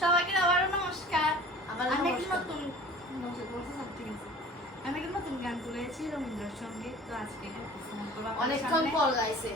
সবাইকে আবারও নমস্কার। আমি একটা। নতুন। আমি একটা নতুন গান তুলেছি রবীন্দ্রর সঙ্গে তো আজকে এটা perform করব অনেকক্ষণ পর গাইছে।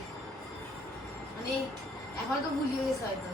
মানে এখন তো ভুলিয়ে গেছে হয়তো।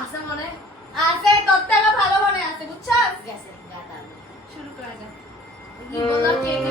আছে মনে? আছে তোর থেকে ভালো মনে আছে বুঝছস গেছে গাটা। শুরু করা যাক। কি বলল কে কে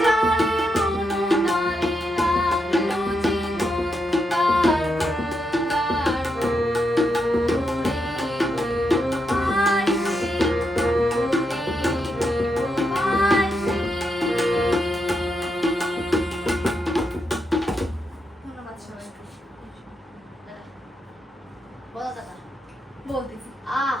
বলতেছি আহ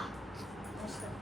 নমস্কার